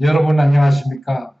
여러분 안녕하십니까?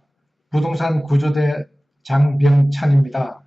부동산 구조대 장병찬입니다.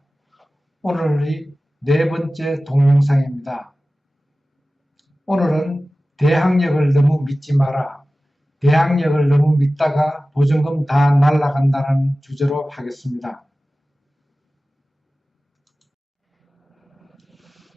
오늘이 네 번째 동영상입니다. 오늘은 대항력을 너무 믿지 마라. 대항력을 너무 믿다가 보증금 다 날라간다는 주제로 하겠습니다.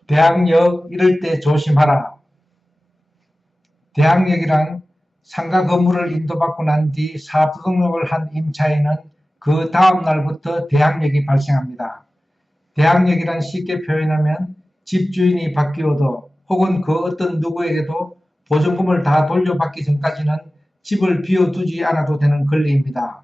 대항력 이럴 때 조심하라. 대항력이란 상가 건물을 인도받고 난 뒤 사업 등록을 한 임차인은 그 다음 날부터 대항력이 발생합니다. 대항력이란 쉽게 표현하면 집주인이 바뀌어도 혹은 그 어떤 누구에게도 보증금을 다 돌려받기 전까지는 집을 비워두지 않아도 되는 권리입니다.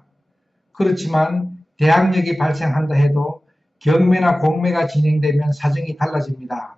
그렇지만 대항력이 발생한다 해도 경매나 공매가 진행되면 사정이 달라집니다.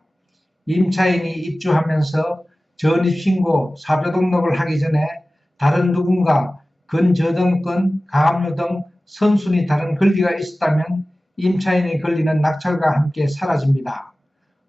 임차인이 입주하면서 전입신고, 사표등록을 하기 전에 다른 누군가 근저당권, 가압류 등 선순위 다른 권리가 있었다면 임차인의 권리는 낙찰과 함께 사라집니다.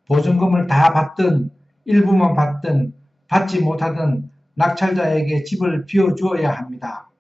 보증금을 다 받든 일부만 받든 받지 못하든 낙찰자에게 집을 비워주어야 합니다.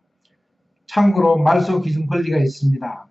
참고로 말소 기준 권리가 있습니다.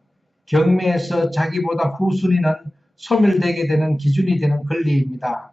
경매에서 자기보다 후순위는 소멸되게 되는 기준이 되는 권리입니다.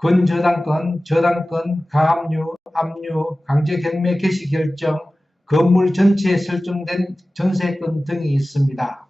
근저당권, 저당권, 가압류, 압류, 강제경매 개시 결정, 건물 전체에 설정된 전세권 등이 있습니다.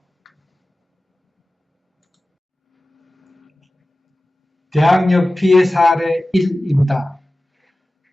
대항력 피해 사례 1입니다.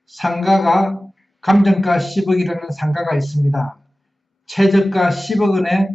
상가가 감정가 10억이라는 상가가 있습니다. 최저가 10억 원에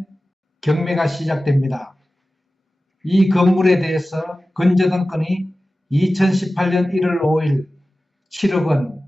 경매가 시작됩니다. 이 건물에 대해서 근저당권이 2018년 1월 5일 7억 원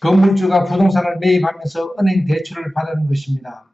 건물주가 부동산을 매입하면서 은행 대출을 받은 것입니다.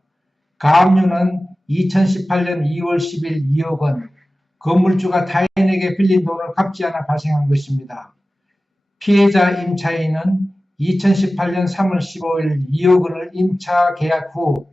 가압류는 2018년 2월 10일 2억 원 건물주가 타인에게 빌린 돈을 갚지 않아 발생한 것입니다. 피해자 임차인은 2018년 3월 15일 2억 원을 임차 계약 후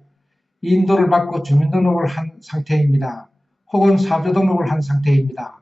인도를 받고 주민등록을 한 상태입니다. 혹은 사조 등록을 한 상태입니다.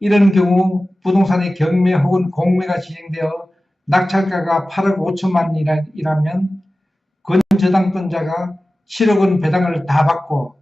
이런 경우 부동산의 경매 혹은 공매가 진행되어 낙찰가가 8억 5천만 원이라면 근저당권자가 7억 원 배당을 다 받고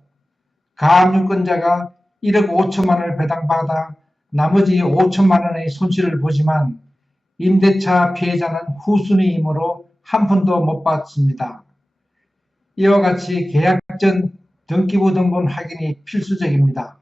가압류권자가 1억 5천만 원을 배당받아 나머지 5천만 원의 손실을 보지만 임대차 피해자는 후순위이므로 한 푼도 못 받습니다. 이와 같이 계약 전 등기부 등본 확인이 필수적입니다.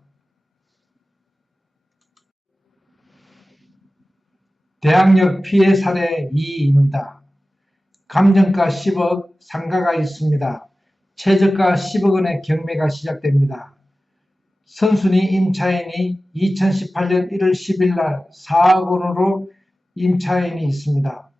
대항력 피해 사례 2입니다. 감정가 10억 상가가 있습니다. 최저가 10억 원의 경매가 시작됩니다. 선순위 임차인이 2018년 1월 10일 날 4억 원으로 임차인이 있습니다.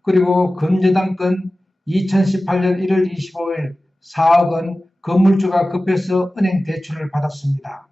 그리고 금저당권 2018년 1월 25일 4억 원 건물주가 급해서 은행 대출을 받았습니다.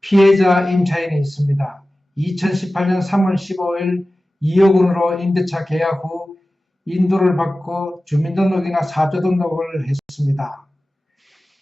피해자 임차인이 있습니다. 2018년 3월 15일 2억 원으로 임대차 계약 후 인도를 받고 주민등록이나 사조등록을 했습니다.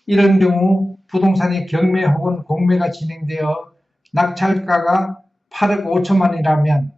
이런 경우 부동산이 경매 혹은 공매가 진행되어 낙찰가가 8억 5천만이라면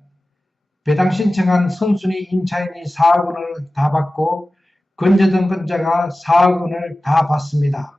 배당 신청한 선순위 임차인이 4억 원을 다 받고 건재등권자가 4억 원을 다 받습니다.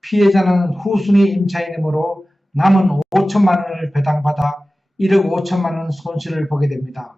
피해자는 후순위 임차인이므로 남은 5천만 원을 배당받아 1억 5천만 원 손실을 보게 됩니다.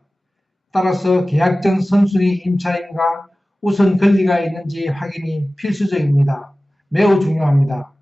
따라서 계약 전 선순위 임차인과 우선 권리가 있는지 확인이 필수적입니다. 매우 중요합니다.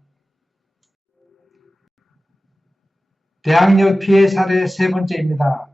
대항력 피해 사례 세 번째입니다.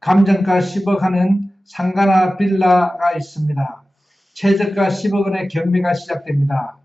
감정가 10억 하는 상가나 빌라가 있습니다. 최저가 10억 원의 경매가 시작됩니다.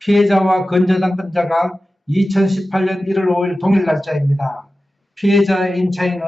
피해자와 건저당권자가 2018년 1월 5일 동일 날짜입니다. 피해자 임차인은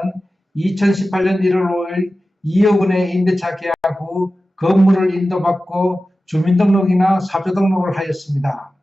2018년 1월 5일 2억 원의 임대차 계약 후 건물을 인도받고 주민등록이나 사조등록을 하였습니다.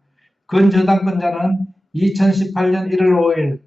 건저당권자는 2018년 1월 5일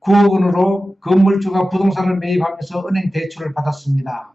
9억 원으로 건물주가 부동산을 매입하면서 은행 대출을 받았습니다.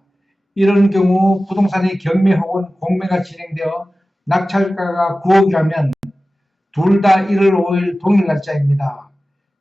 이런 경우 부동산이 경매 혹은 공매가 진행되어 낙찰가가 9억이라면 둘 다 1월 5일 동일 날짜입니다.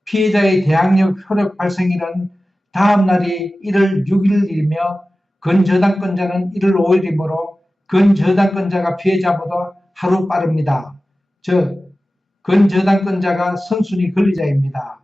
피해자의 대항력 효력 발생일은 다음 날이 1월 6일이며 건저당권자는 1월 5일이므로 건저당권자가 피해자보다 하루 빠릅니다. 즉 건저당권자가 선순위 권리자입니다.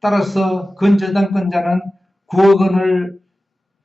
따라서 건저당권자는 9억 원을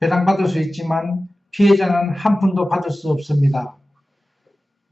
배당받을 수 있지만 피해자는 한 푼도 받을 수 없습니다.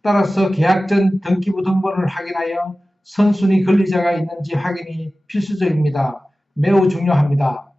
따라서 계약 전 등기부 등본을 확인하여 선순위 권리자가 있는지 확인이 필수적입니다. 매우 중요합니다.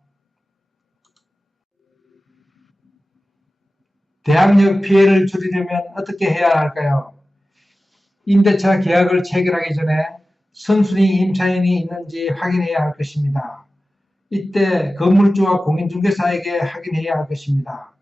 대항력 피해를 줄이려면 어떻게 해야 할까요? 임대차 계약을 체결하기 전에 선순위 임차인이 있는지 확인해야 할 것입니다. 이때 건물주와 공인중개사에게 확인해야 할 것입니다.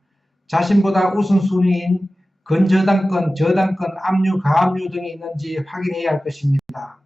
자신보다 우선순위인 건저당권, 저당권, 압류, 가압류 등이 있는지 확인해야 할 것입니다.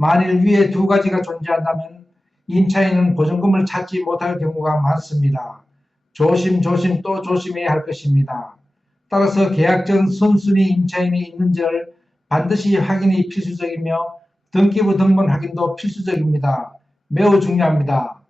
만일 위에 두 가지가 존재한다면 임차인은 보증금을 찾지 못할 경우가 많습니다. 조심조심 또 조심해야 할 것입니다. 따라서 계약 전 선순위 임차인이 있는지를 반드시 확인이 필수적이며 등기부 등본 확인도 필수적입니다. 매우 중요합니다.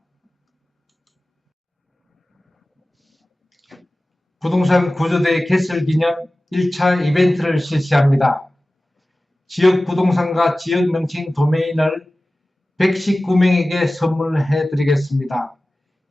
부동산 구조대 개설 기념 1차 이벤트를 실시합니다. 지역 부동산과 지역 명칭 도메인을 119명에게 선물해 드리겠습니다.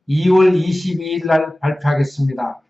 2월 22일 날 발표하겠습니다.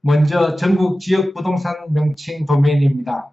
먼저 전국 지역 부동산 명칭 도메인입니다.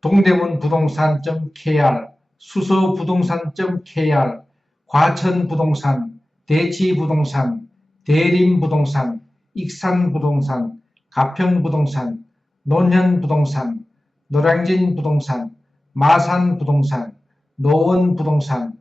동대문 부동산.kr, 수서 부동산.kr, 과천 부동산, 대치 부동산, 대림 부동산, 익산 부동산, 가평 부동산, 논현 부동산, 노량진 부동산, 마산 부동산, 노원 부동산,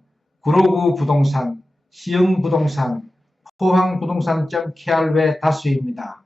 구로구 부동산, 시흥 부동산, 포항 부동산.kr 외 다수입니다.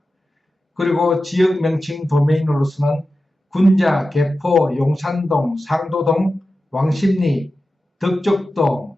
그리고 지역 명칭 도메인으로서는 군자, 개포, 용산동, 상도동, 왕십리, 덕적동,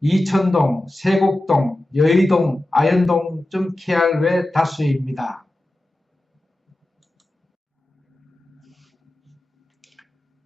이천동, 세곡동, 여의동, 아현동.kr 외 다수입니다.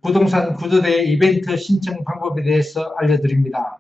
부동산 구조대의 이벤트 신청 방법에 대해서 알려드립니다.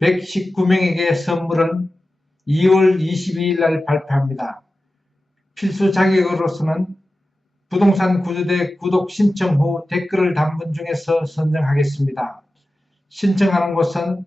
119명에게 선물은 2월 22일 날 발표합니다. 필수 자격으로서는 부동산 구조대 구독 신청 후 댓글을 단분 중에서 선정하겠습니다. 신청하는 곳은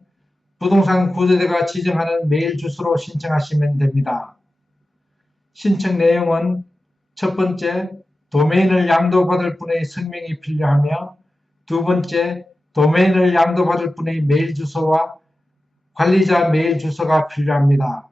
부동산 구조대가 지정하는 메일 주소로 신청하시면 됩니다. 신청 내용은 첫 번째, 도메인을 양도받을 분의 성명이 필요하며 두 번째, 도메인을 양도받을 분의 메일 주소와 관리자 메일 주소가 필요합니다.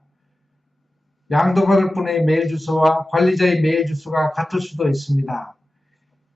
양도받을 분의 메일 주소와 관리자의 메일 주소가 같을 수도 있습니다.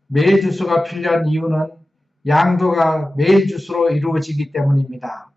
메일 주소가 필요한 이유는 양도가 메일 주소로 이루어지기 때문입니다.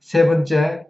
세 번째,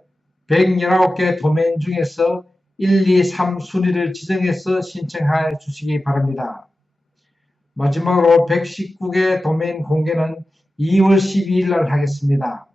119개 도메인 중에서 1, 2, 3 순위를 지정해서 신청해 주시기 바랍니다. 마지막으로 119개 도메인 공개는 2월 12일 날 하겠습니다.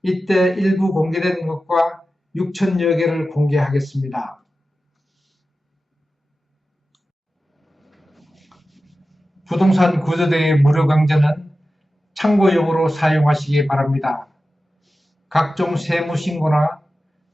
이때 일부 공개된 것과 6천여 개를 공개하겠습니다. 부동산 구조대의 무료 강좌는 참고용으로 사용하시기 바랍니다. 각종 세무신고나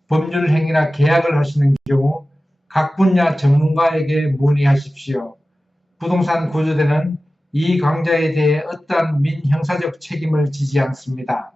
법률 행위나 계약을 하시는 경우 각 분야 전문가에게 문의하십시오. 부동산 구조대는 이 강좌에 대해 어떠한 민형사적 책임을 지지 않습니다.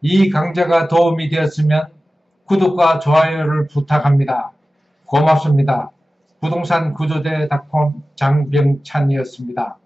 이 강좌가 도움이 되었으면 구독과 좋아요를 부탁합니다. 고맙습니다. 부동산 구조대 닷컴 장병찬이었습니다.